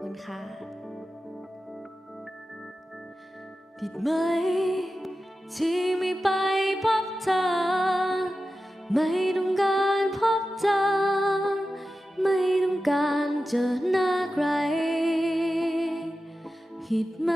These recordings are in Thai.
คุณค่ะ ผิดไหม ที่ไม่ไปพบเธอ ไม่ต้องการพบเธอ ไม่ต้องการเจอหน้าใคร ผิดไหม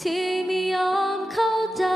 ที่ไม่ยอมเข้าใจ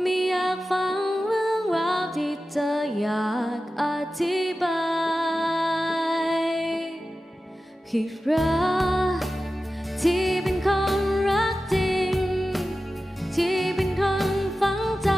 ไม่อยากฟังเรื่องราวที่เธออยากอธิบาย ผิดรักที่เป็นคนรักจริง ที่เป็นคนฝังใจ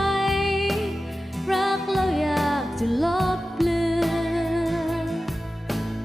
รักแล้วอยากจะลบเลือน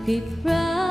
ผิดรัก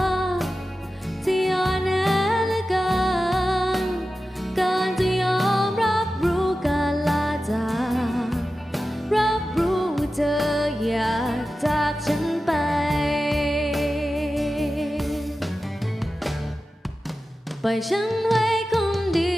ปล่อยฉันไว้คนเดี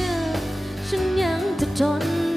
ยว ฉันยังจะทน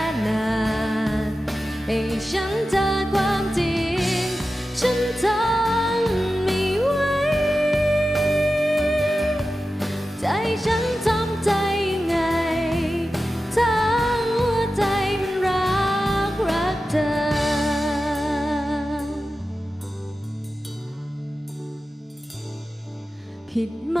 ผิดไหม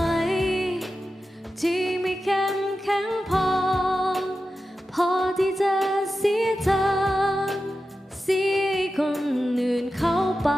ที่ไม่แข็งแข็งพอ พอที่จะเสียเธอเสียคนอื่นเข้าไป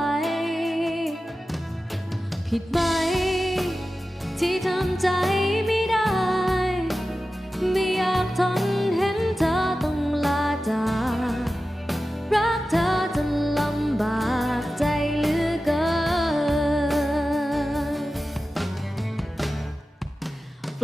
ผิดไหม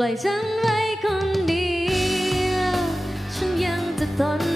ปล่อยฉันไว้คนเดียว ฉันยังจะทน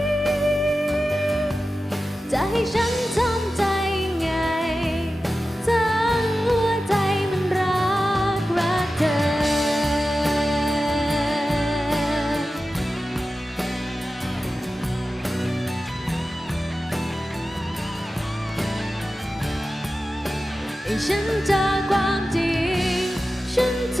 ให้ฉันเจอความจริง ฉันท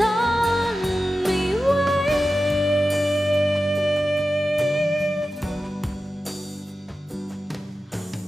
นไม่ไหว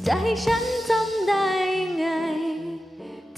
จะให้ฉันทำได้ไง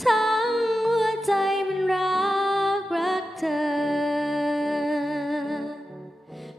ทั้งหัวใจมันรักรักเธอ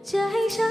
จะให้ฉัน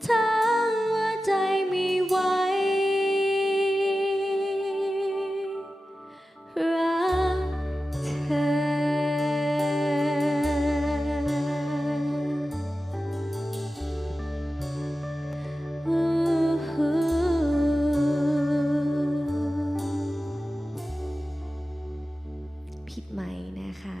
คิดไหมนะคะ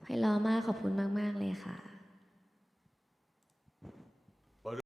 ไพเราะมากขอบคุณมาก ๆ เลยค่ะ